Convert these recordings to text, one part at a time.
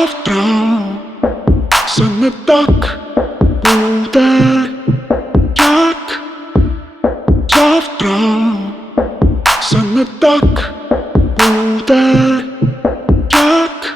Завтра саме так буде, як завтра саме так буде, як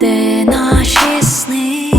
Де наші сни?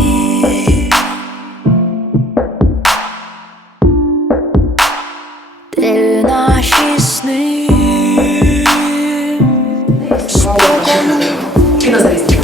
Де наші сни? Спокою Кінозавісник.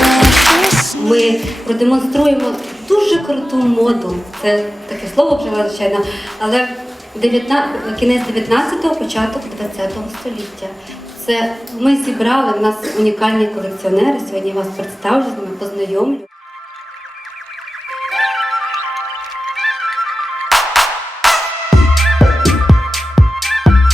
наші. Ми продемонструємо дуже круту моду. Це таке слово вже звичайно, але 19, кінець 19-го, початок 20-го століття. Це ми зібрали, в нас унікальні колекціонери. Сьогодні вас представлю, з ними познайомлю.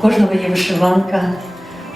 У кожного є вишиванка,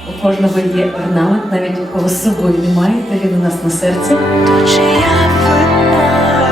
у кожного є орнамент, навіть у кого з собою немає, то він у нас на серці. То чия вина?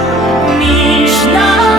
Між нами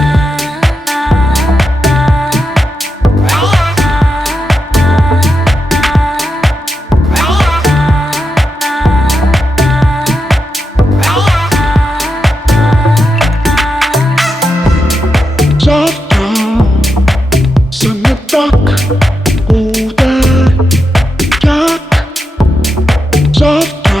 завтра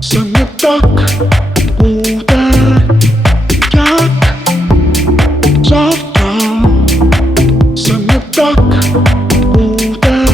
саме так буде, як завтра саме так буде,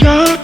як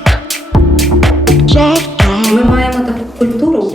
завтра. Ми маємо таку культуру,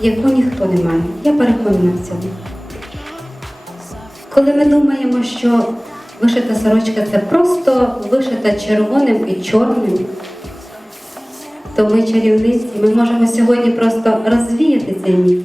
яку ніхто не має. Я переконана в цьому. Коли ми думаємо, що вишита сорочка це просто вишита червоним і чорним, то ми чарівниці, ми можемо сьогодні просто розвіяти цей міф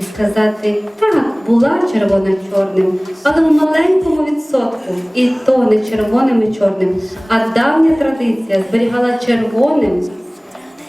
і сказати, так, була червона-чорним, але в маленькому відсотку, і то не червоним і чорним, а давня традиція зберігала червоним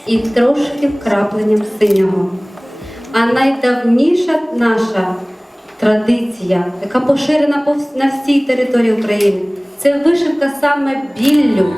і трошки вкрапленням синього. А найдавніша наша традиція, яка поширена на всій території України, це вишивка саме біллю.